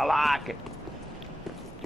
I like it.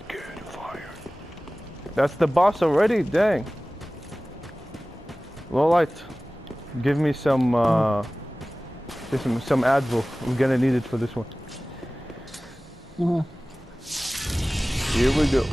Good fire. That's the boss already. Dang. Low light. Give me some. Uh, just some some Advil. I'm gonna need it for this one. Mhm. Here we go.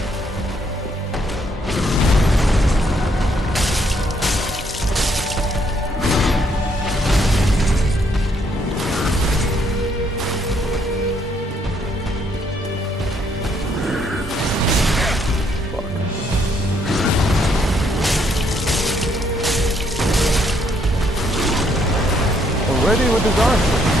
Already with his arm.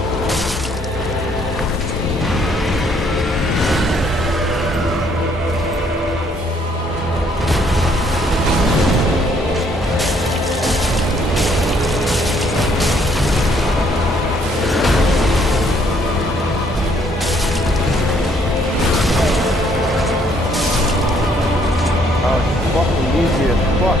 fuck.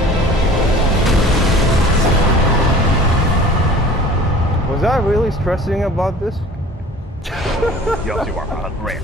Was I really stressing about this? yes, you are 100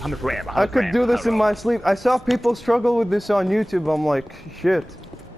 100 ram, 100 I could do this in my sleep. I saw people struggle with this on YouTube. I'm like, shit.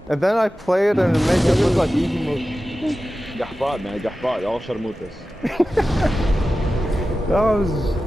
And then I play it and it makes it look like easy mode. Gahbad, man, Gahbad, all sharmutas. that was...